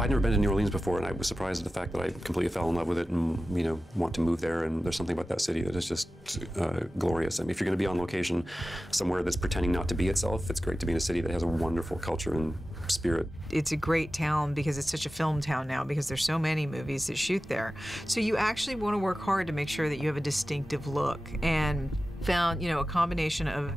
I'd never been to New Orleans before, and I was surprised at the fact that I completely fell in love with it and, you know, want to move there. And there's something about that city that is just uh, glorious. I mean, if you're going to be on location somewhere that's pretending not to be itself, it's great to be in a city that has a wonderful culture and spirit. It's a great town because it's such a film town now because there's so many movies that shoot there. So you actually want to work hard to make sure that you have a distinctive look. And found, you know, a combination of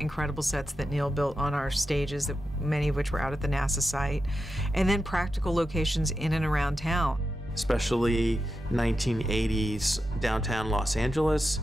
incredible sets that Neil built on our stages, that many of which were out at the NASA site, and then practical locations in and around town. Especially 1980s downtown Los Angeles,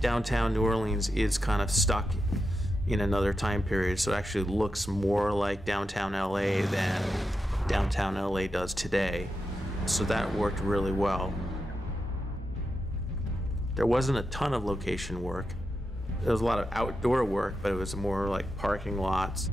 downtown New Orleans is kind of stuck in another time period, so it actually looks more like downtown LA than downtown LA does today. So that worked really well. There wasn't a ton of location work, there was a lot of outdoor work, but it was more like parking lots.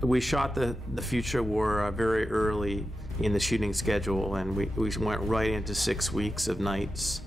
We shot the, the Future War uh, very early in the shooting schedule, and we, we went right into six weeks of nights,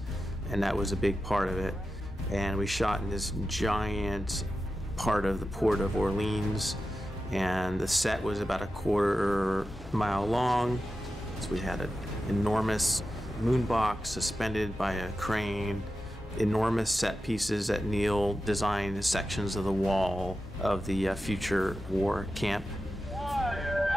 and that was a big part of it. And we shot in this giant part of the port of Orleans, and the set was about a quarter mile long. So we had an enormous moon box suspended by a crane enormous set pieces that Neil designed sections of the wall of the uh, future war camp.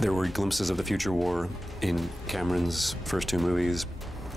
There were glimpses of the future war in Cameron's first two movies,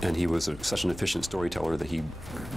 and he was a, such an efficient storyteller that he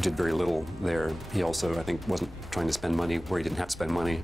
did very little there. He also, I think, wasn't trying to spend money where he didn't have to spend money.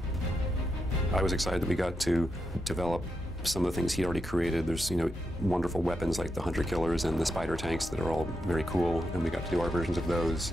I was excited that we got to develop some of the things he'd already created. There's, you know, wonderful weapons like the hunter killers and the spider tanks that are all very cool, and we got to do our versions of those.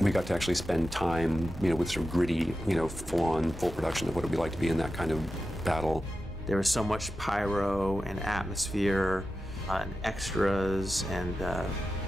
We got to actually spend time, you know, with some gritty, you know, full-on, full production of what it would be like to be in that kind of battle. There was so much pyro and atmosphere uh, and extras and uh,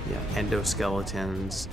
yeah, endoskeletons.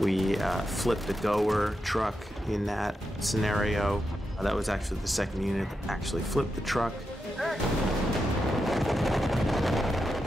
We uh, flipped the goer truck in that scenario. That was actually the second unit that actually flipped the truck.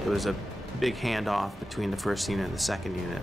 It was a big handoff between the first unit and the second unit,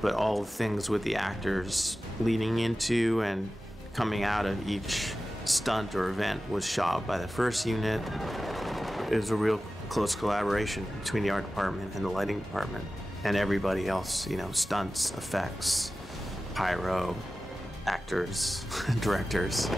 but all the things with the actors leading into and coming out of each stunt or event was shot by the first unit. It was a real close collaboration between the art department and the lighting department and everybody else, you know, stunts, effects, pyro, actors, directors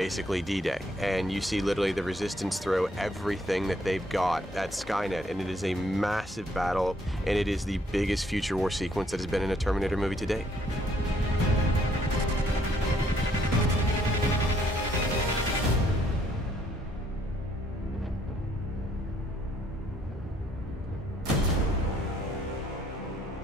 basically D-Day, and you see literally the resistance throw everything that they've got at Skynet, and it is a massive battle, and it is the biggest future war sequence that has been in a Terminator movie to date.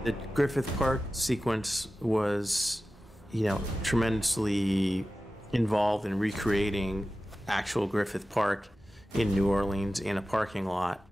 The Griffith Park sequence was, you know, tremendously involved in recreating actual Griffith Park in New Orleans in a parking lot.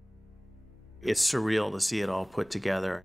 It's surreal to see it all put together.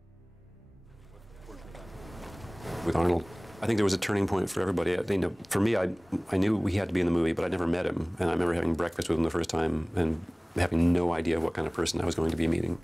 With Arnold, I think there was a turning point for everybody. You know, for me, I, I knew he had to be in the movie, but I never met him. And I remember having breakfast with him the first time and having no idea what kind of person I was going to be meeting.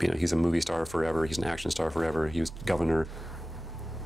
You know, he's a movie star forever. He's an action star forever. He was governor.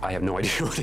I have no idea what,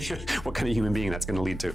what kind of human being that's going to lead to.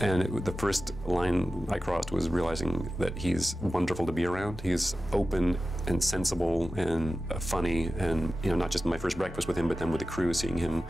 And it, the first line I crossed was realizing that he's wonderful to be around. He's open and sensible and uh, funny, and you know, not just my first breakfast with him, but then with the crew, seeing him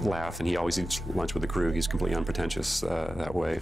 laugh, and he always eats lunch with the crew. He's completely unpretentious uh, that way.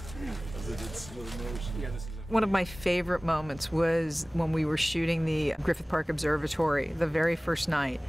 One of my favorite moments was when we were shooting the Griffith Park Observatory the very first night.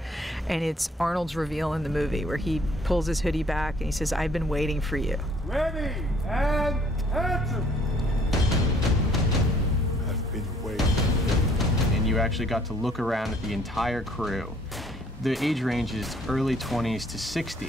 And it's Arnold's reveal in the movie where he pulls his hoodie back and he says, I've been waiting for you. Ready and action! I've been waiting. And you actually got to look around at the entire crew. The age range is early 20s to 60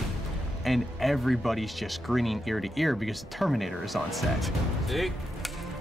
and everybody's just grinning ear to ear because the Terminator is on set. Take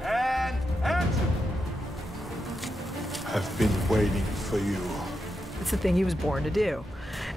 and action! I've been waiting for you. It's the thing he was born to do.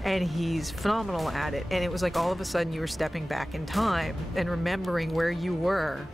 And he's phenomenal at it. And it was like all of a sudden you were stepping back in time and remembering where you were,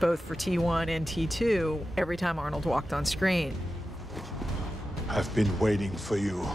both for T1 and T2, every time Arnold walked on screen. I've been waiting for you.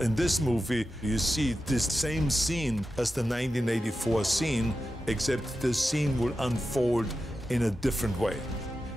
In this movie, you see this same scene as the 1984 scene, except the scene will unfold in a different way.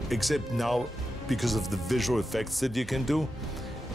Except now because of the visual effects that you can do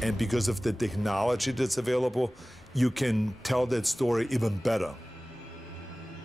and because of the technology that's available, you can tell that story even better.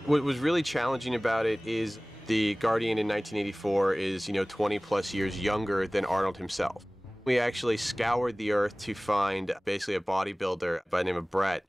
What was really challenging about it is the Guardian in 1984 is, you know, 20 plus years younger than Arnold himself. We actually scoured the earth to find basically a bodybuilder by the name of Brett.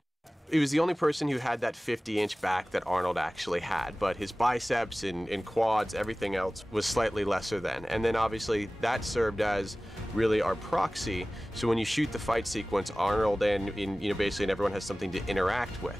He was the only person who had that 50 inch back that Arnold actually had, but his biceps and, and quads, everything else was slightly lesser than. And then obviously that served as really our proxy. So when you shoot the fight sequence, Arnold and, and you know, basically and everyone has something to interact with.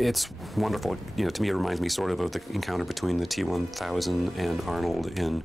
It's wonderful. You know, to me, it reminds me sort of of the encounter between the T1000 and Arnold in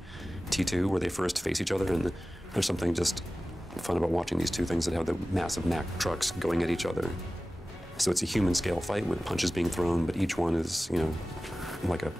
T2, where they first face each other, and there's something just fun about watching these two things that have the massive Mack trucks going at each other. So it's a human scale fight with punches being thrown, but each one is, you know, like a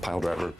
pile driver.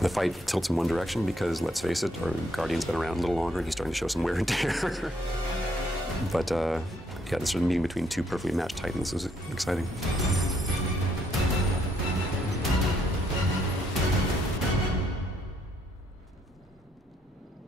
The fight tilts in one direction because, let's face it, our Guardian's been around a little longer and he's starting to show some wear and tear. but uh, yeah, this sort of meeting between two perfectly matched titans is exciting.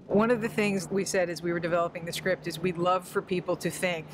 One of the things we said as we were developing the script is we'd love for people to think,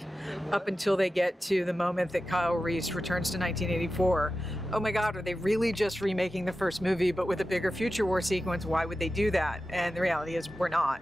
up until they get to the moment that Kyle Reese returns to 1984, oh my God, are they really just remaking the first movie but with a bigger future war sequence? Why would they do that? And the reality is, we're not.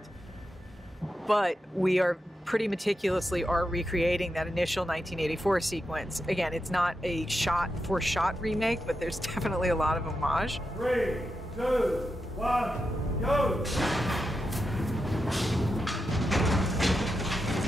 But we are pretty meticulously are recreating that initial 1984 sequence. Again, it's not a shot for shot remake, but there's definitely a lot of homage. Three, two, one, go!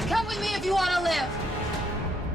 Come with me if you want to live.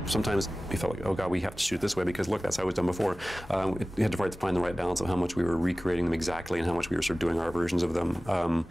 Sometimes we felt like, oh God, we have to shoot this way because look, that's how it was done before. Um, we had to find the right balance of how much we were recreating them exactly and how much we were sort of doing our versions of them. Um,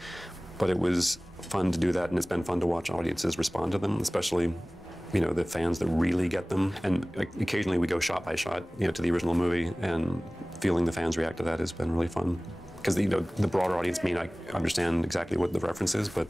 but it was fun to do that, and it's been fun to watch audiences respond to them, especially you know the fans that really get them. And occasionally we go shot by shot, you know, to the original movie, and feeling the fans react to that has been really fun. Because you know the broader audience may not understand exactly what the reference is, but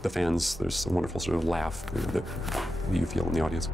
the fans, there's a wonderful sort of laugh you know, that you feel in the audience.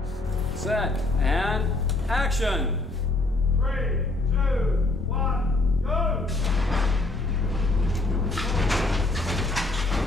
Set and action. Three, two, one, go!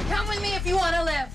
Come with me if you want to live.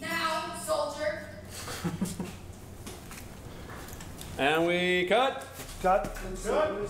Now, soldier. And we cut. Cut. Cut.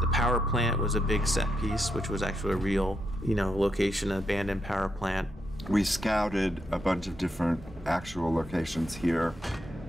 The power plant was a big set piece, which was actually a real, you know, location—an abandoned power plant. We scouted a bunch of different actual locations here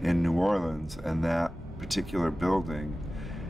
in New Orleans, and that particular building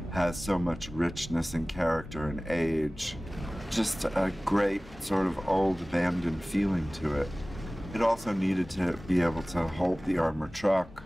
has so much richness and character and age. Just a great sort of old abandoned feeling to it. It also needed to be able to hold the armored truck,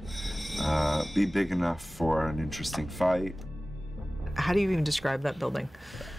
uh, be big enough for an interesting fight. How do you even describe that building?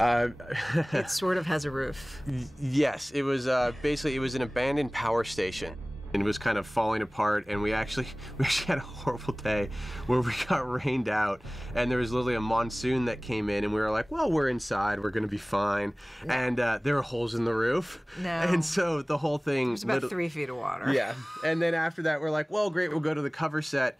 Uh, It sort of has a roof. Yes, it was uh, basically it was an abandoned power station. And it was kind of falling apart, and we actually we actually had a horrible day where we got rained out, and there was literally a monsoon that came in, and we were like, "Well, we're inside, we're gonna be fine." And uh, there were holes in the roof, No. and so the whole thing It's about three feet of water. Yeah, and then after that, we're like, well, great, we'll go to the cover set.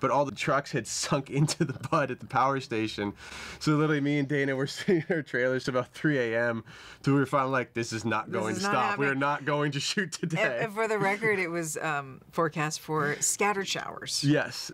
But all the trucks had sunk into the mud at the power station. So literally, me and Dana were sitting in our trailers about 3 a.m. So we were finally like, this is not going is to not stop. We are not going to shoot And, today. and for the record, it was um, forecast for scattered showers. yes.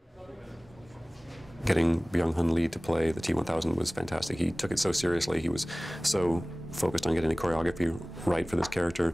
Getting Byung Hun Lee to play the T1000 was fantastic. He took it so seriously. He was so focused on getting the choreography right for this character.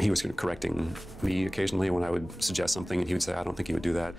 He was correcting me occasionally when I would suggest something, and he would say, I don't think he would do that,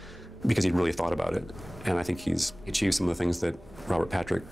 because he'd really thought about it. And I think he's achieved some of the things that Robert Patrick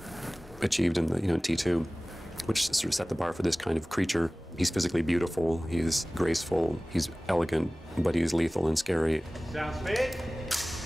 achieved in the you know in T2, which sort of set the bar for this kind of creature. He's physically beautiful, he's graceful, he's elegant, but he's lethal and scary. Sound speed.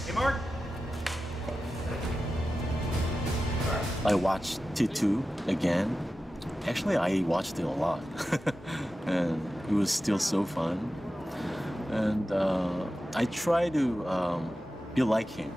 Hey, Mark. I watched T2 again. Actually, I watched it a lot, and it was still so fun. And uh, I try to um, be like him.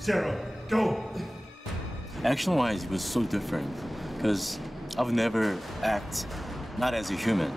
Zero, go! Action-wise, it was so different because I've never act not as a human,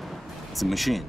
as a machine.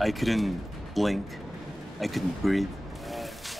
I couldn't blink. I couldn't breathe.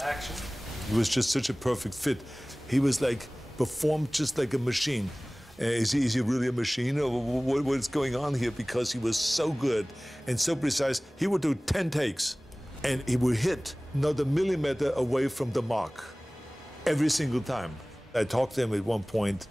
Action. It was just such a perfect fit. He was like performed just like a machine. Uh, is, he, is he really a machine or wh- wh- what's going on here? Because he was so good and so precise. He would do 10 takes and he would hit not a millimeter away from the mark every single time. I talked to him at one point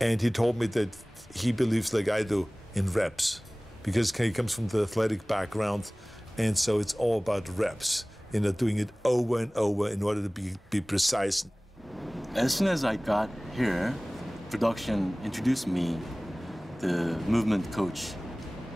and he told me that he believes like I do in reps because he comes from the athletic background and so it's all about reps you know doing it over and over in order to be, be precise As soon as I got here, production introduced me the movement coach.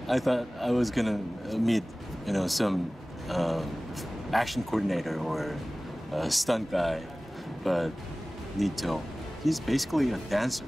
I thought I was gonna meet, you know, some uh, action coordinator or a stunt guy, but Nito, he's basically a dancer.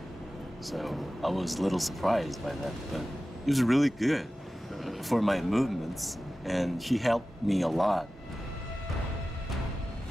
So I was a little surprised by that, but he was really good uh, for my movements, and he helped me a lot.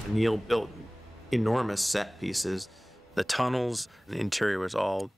Neil built enormous set pieces. The tunnels, the interior was all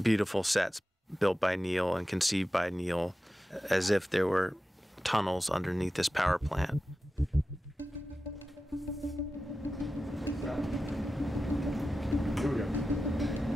beautiful sets built by Neil and conceived by Neil as if there were tunnels underneath this power plant.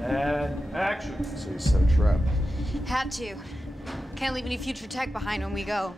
And action. So you set a trap. Had to. Can't leave any future tech behind when we go.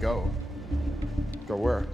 Go. Go where?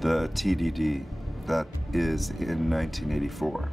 The TDD that is in 1984.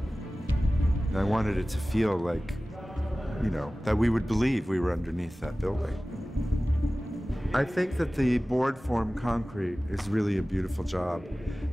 And I wanted it to feel like, you know, that we would believe we were underneath that building. I think that the board form concrete is really a beautiful job.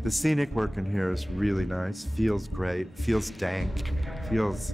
The scenic work in here is really nice, feels great, feels dank, feels,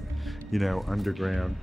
you know, underground.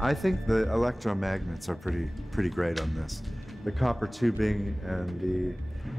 I think the electromagnets are pretty pretty great on this. The copper tubing and the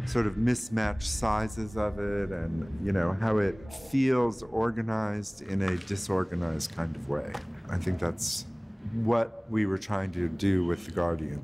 sort of mismatched sizes of it and you know how it feels organized in a disorganized kind of way. I think that's what we were trying to do with the Guardian.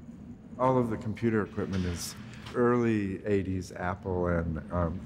All of the computer equipment is early 80s Apple and um,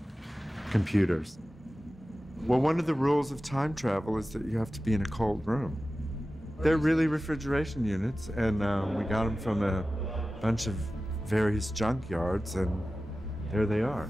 computers. Well, one of the rules of time travel is that you have to be in a cold room. They're really refrigeration units, and um, we got them from a bunch of various junkyards, and there they are.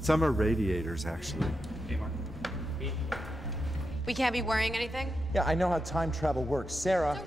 Some are radiators, actually. We can't be wearing anything? Yeah, I know how time travel works. Sarah.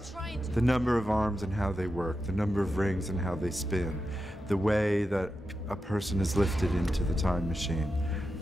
The number of arms and how they work, the number of rings and how they spin, the way that a person is lifted into the time machine,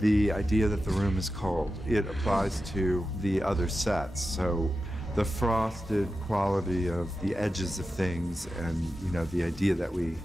the idea that the room is cold. It applies to the other sets. So the frosted quality of the edges of things and, you know, the idea that we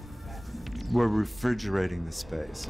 were refrigerating the space.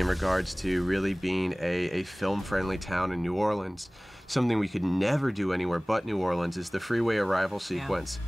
In regards to really being a, a film friendly town in New Orleans. Something we could never do anywhere but New Orleans is the freeway arrival sequence.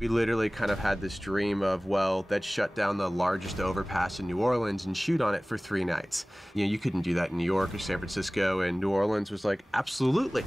We literally kind of had this dream of, well, let's shut down the largest overpass in New Orleans and shoot on it for three nights. You know, you couldn't do that in New York or San Francisco, and New Orleans was like, absolutely.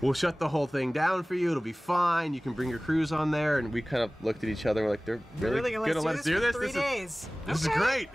We'll shut the whole thing down for you. It'll be fine. You can bring your crews on there. And we kind of looked at each other. We're like, they're really, Really gonna gonna let us do this three This days. Is, this Okay. is great.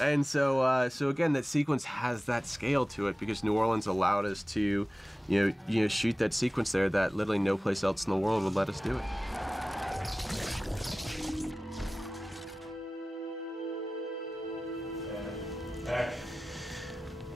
And so, uh, so again, that sequence has that scale to it because New Orleans allowed us to, you know, you know, shoot that sequence there that literally no place else in the world would let us do it.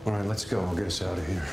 All right, let's go. I'll get us out of here.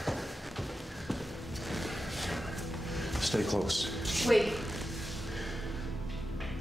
Stay close. Wait.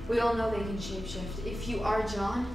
We all know they can shapeshift. If you are John,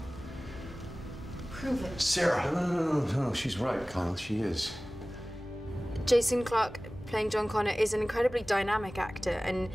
prove it. Sarah! No, no, no, no, no. She's right, Kyle. She is. Jason Clarke playing John Connor is an incredibly dynamic actor, and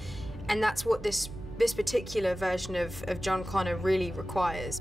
and that's what this this particular version of, of John Connor really requires.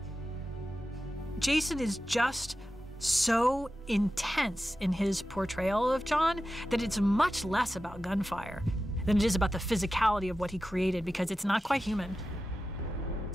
Jason is just so intense in his portrayal of John that it's much less about gunfire than it is about the physicality of what he created because it's not quite human.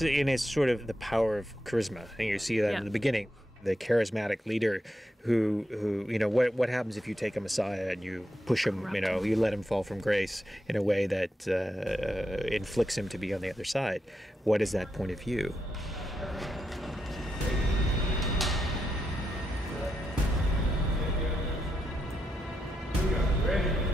And it's sort of the power of charisma, and you see that Yeah. in the beginning. The charismatic leader, who, who, you know, what what happens if you take a Messiah and you push him, you know, you let him fall from grace in a way that uh, inflicts him to be on the other side? What is that point of view?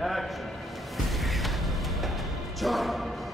action. John! Well, I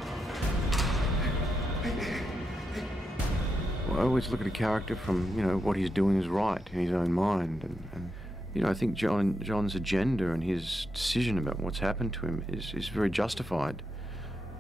always look at a character from, you know, what he's doing is right in his own mind. And, and you know, I think John, John's agenda and his decision about what's happened to him is, is very justified.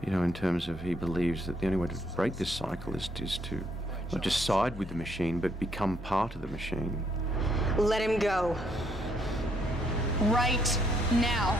You know, in terms of he believes that the only way to break this cycle is, is to not just side with the machine, but become part of the machine. Let him go. Right now.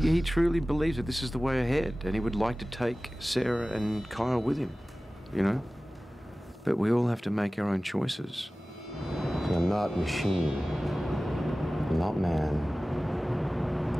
He truly believes that this is the way ahead, and he would like to take Sarah and Kyle with him, you know? But we all have to make our own choices. I'm not machine. I'm not man.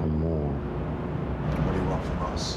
I'm more. What do you want from us?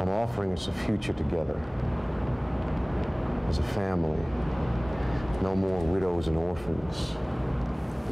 I'm offering us a future together. As a family. No more widows and orphans.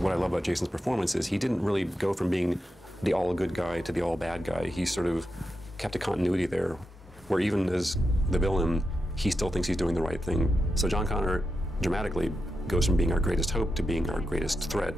What I love about Jason's performance is he didn't really go from being the all good guy to the all bad guy. He sort of kept a continuity there, where even as the villain, he still thinks he's doing the right thing. So John Connor dramatically goes from being our greatest hope to being our greatest threat.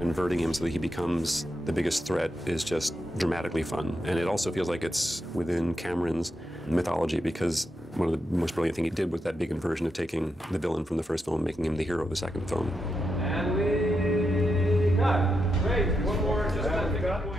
Inverting him so that he becomes the biggest threat is just dramatically fun. And it also feels like it's within Cameron's mythology because one of the most brilliant things he did was that big inversion of taking the villain from the first film, making him the hero of the second film. And we cut.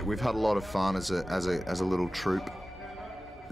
We've had a lot of fun as a, as a, as a little troupe.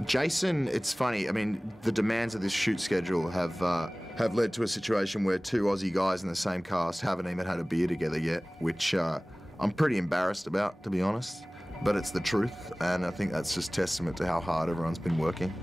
Jason, it's funny. I mean, the demands of this shoot schedule have uh, have led to a situation where two Aussie guys in the same cast haven't even had a beer together yet, which uh, I'm pretty embarrassed about, to be honest. But it's the truth, and I think that's just testament to how hard everyone's been working.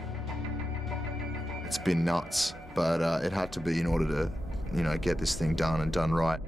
It's been nuts, but uh, it had to be in order to, you know, get this thing done and done right.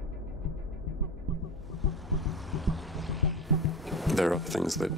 There are things that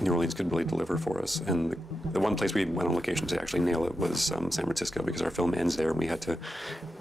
New Orleans could really deliver for us. And the, the one place we went on location to actually nail it was um, San Francisco because our film ends there and we had to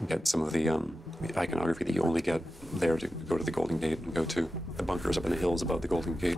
get some of the, um, iconography that you only get there to go to the Golden Gate and go to the bunkers up in the hills above the Golden Gate.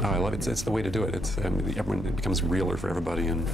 Oh, I love it. It's, it's the way to do it. It's um, everyone it becomes realer for everybody, and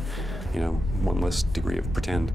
you know, one less degree of pretend.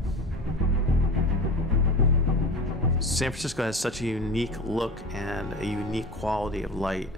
San Francisco has such a unique look and a unique quality of light.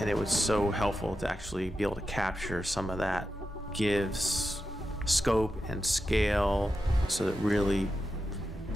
And it was so helpful to actually be able to capture some of that. Gives scope and scale so that really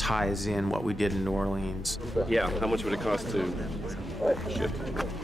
ties in what we did in New Orleans. Yeah, how much would it cost to ship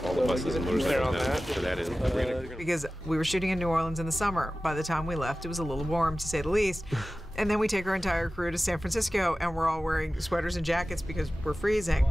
all the buses and motorcycles down to that end? because we were shooting in New Orleans in the summer. By the time we left, it was a little warm to say the least. And then we take our entire crew to San Francisco, and we're all wearing sweaters and jackets because we're freezing.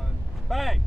Bang!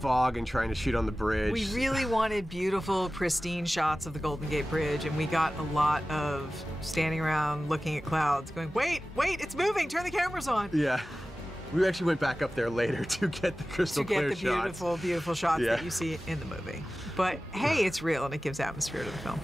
Fog and trying to shoot on the bridge. We really wanted beautiful, pristine shots of the Golden Gate Bridge, and we got a lot of standing around looking at clouds, going, "Wait, wait, it's moving! Turn the cameras on!" Yeah. We actually went back up there later to get the crystal clear shots. to get the shots. beautiful, beautiful shots Yeah. that you see in the movie. But hey, it's real, and it gives atmosphere to the film.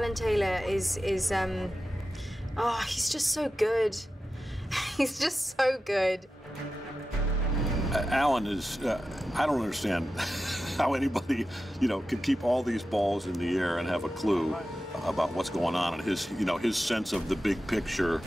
Alan Taylor is is um oh he's just so good. he's just so good. Uh, Alan is, uh, I don't understand how anybody, you know, can keep all these balls in the air and have a clue about what's going on. And his, you know, his sense of the big picture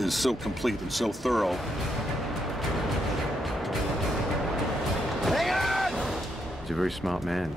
is so complete and so thorough. Hang on! He's a very smart man.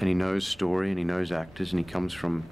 And he knows story and he knows actors and he comes from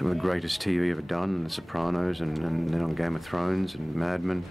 some of the greatest TV ever done, The Sopranos and, and then on Game of Thrones and Mad Men.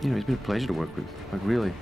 You know, he's been a pleasure to work with, like really.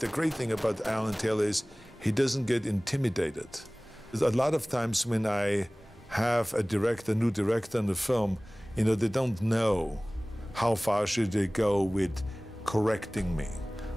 The great thing about Alan Taylor is he doesn't get intimidated. A lot of times when I have a director, new director in the film, you know, they don't know how far should they go with correcting me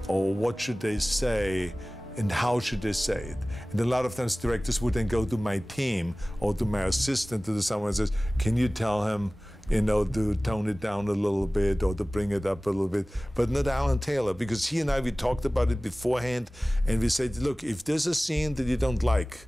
or what should they say and how should they say it. And a lot of times directors would then go to my team or to my assistant to someone and says, can you tell him, you know, to tone it down a little bit or to bring it up a little bit, but not Alan Taylor, because he and I, we talked about it beforehand, and we said, look, if there's a scene that you don't like,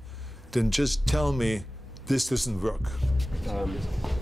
then just tell me this doesn't work. Um,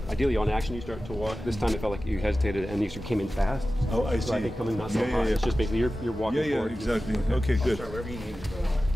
ideally, on action, you start to walk. This time, it felt like you hesitated and you sort of came in fast. Oh, I So I see. think coming not so Yeah, yeah, hard. yeah. It's just basically you're, you're walking Yeah, yeah, forward. exactly. Okay, good.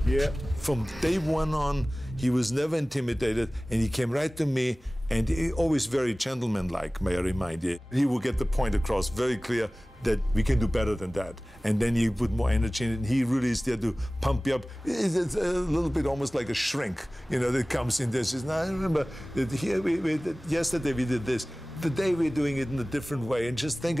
Yeah. From day one on, he was never intimidated, and he came right to me, and he, always very gentlemanlike, may I remind you. He will get the point across very clear that we can do better than that. And then he put more energy in it, and he really is there to pump you up. It's, a little bit almost like a shrink, you know, that comes in there. Says, now, I remember that here we, we that yesterday we did this. Today we're doing it in a different way. And just think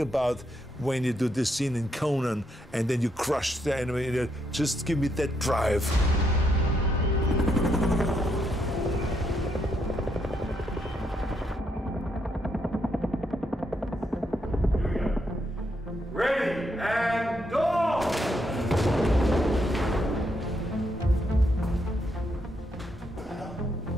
about when you do this scene in Conan, and then you crush the enemy. you Just give me that drive.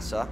NASA,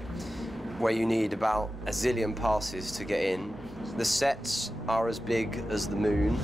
where you need about a zillion passes to get in. The sets are as big as the moon.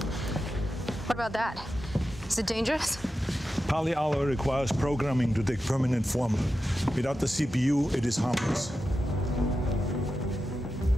What about that? Is it dangerous? Polyalloy requires programming to take permanent form. Without the CPU, it is harmless.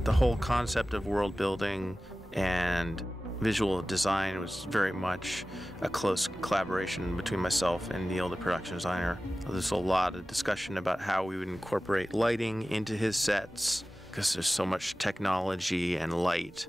The whole concept of world building and visual design was very much a close collaboration between myself and Neil, the production designer. There's a lot of discussion about how we would incorporate lighting into his sets because there's so much technology and light.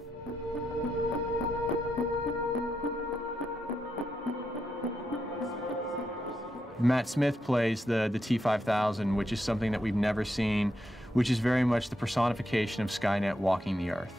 Matt Smith plays the, the T-5000, which is something that we've never seen, which is very much the personification of Skynet walking the Earth.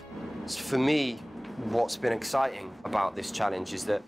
For me, what's been exciting about this challenge is that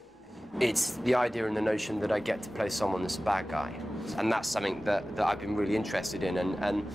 it's the idea and the notion that I get to play someone that's a bad guy. And that's something that, that I've been really interested in. And, and,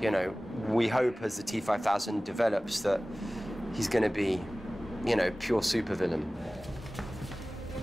you know, we hope as the T-5000 develops that he's going to be, you know, pure supervillain.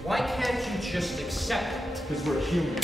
Why can't you just accept it? Because we're human.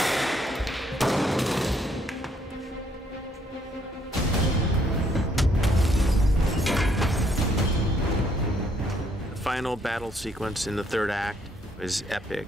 Final battle sequence in the third act is epic.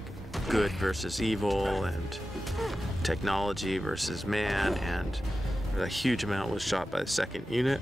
Good versus evil and technology versus man and a huge amount was shot by the second unit.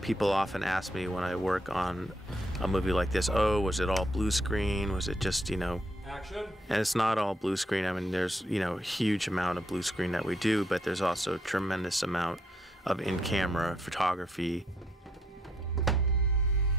People often ask me when I work on a movie like this, oh, was it all blue screen? Was it just, you know, Action. and it's not all blue screen. I mean, there's, you know, a huge amount of blue screen that we do, but there's also a tremendous amount of in-camera photography.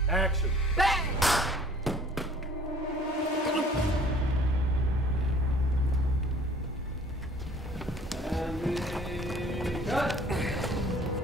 Action.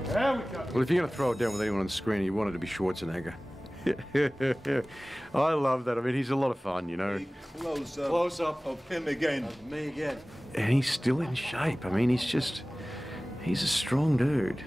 There we go. Well, if you're going to throw it down with anyone on the screen, you want it to be Schwarzenegger. I love that. I mean, he's a lot of fun, you know. Close up, Close up of him again. Me again. And he's still in shape. I mean, he's just, he's a strong dude.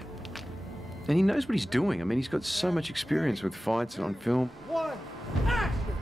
And he knows what he's doing. I mean, he's got so much experience with fights and on film. One. Action.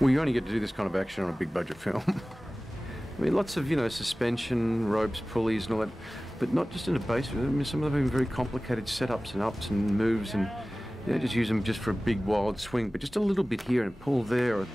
Well, you only get to do this kind of action on a big budget film. I mean, lots of, you know, suspension, ropes, pulleys, and all that, but not just in a basement. I mean, some of them have very complicated setups and ups and moves, and you know, just use them just for a big wild swing, but just a little bit here and pull there.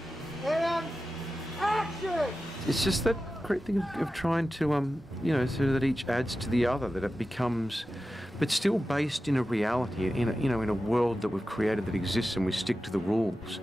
It's just that great thing of, of trying to, um, you know, so that each adds to the other, that it becomes, but still based in a reality, in a, you know, in a world that we've created that exists, and we stick to the rules.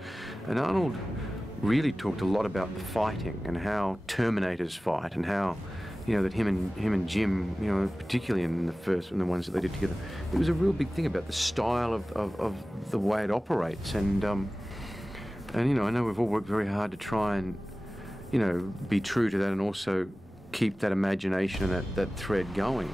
And Arnold really talked a lot about the fighting and how Terminators fight and how, you know, that him and him and Jim, you know, particularly in the first and the ones that they did together, it was a real big thing about the style of, of, of the way it operates. And um, and you know, I know we've all worked very hard to try and, you know, be true to that and also keep that imagination and that, that thread going.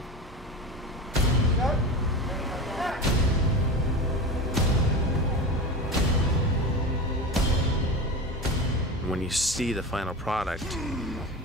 When you see the final product,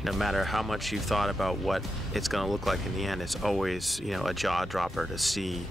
no matter how much you've thought about what it's going to look like in the end, it's always, you know, a jaw dropper to see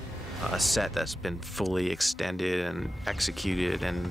a set that's been fully extended and executed and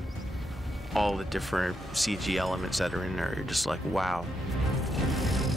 all the different CG elements that are in there. You're just like, wow.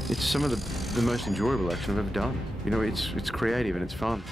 it's some of the, the most enjoyable action I've ever done. You know, it's it's creative and it's fun.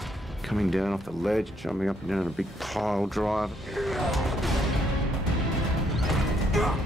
Coming down off the ledge, jumping up and down on a big pile drive.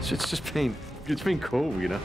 So it's just been, it's been cool, you know.